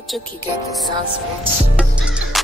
Chucky got the sauce, bitch.